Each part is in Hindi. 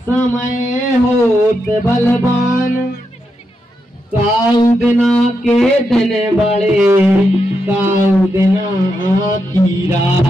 समय होत बलवान, काऊ दिना के दिन बड़े, काऊ दिना रात।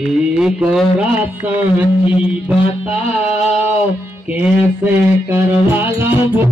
एक बताओ, कैसे करवा लो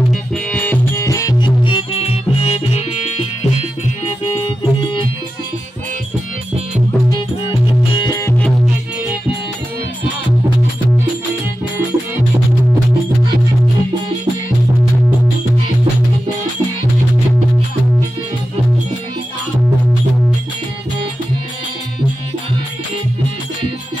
Thank you.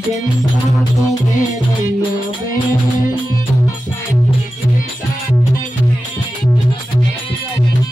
चिंता तुम्हें नैया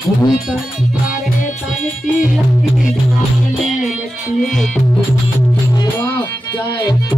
भूतन तन की लगी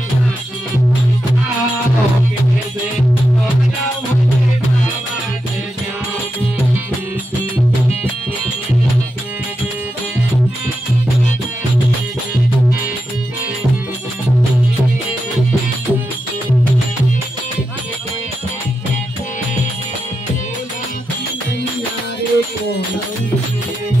我们一起。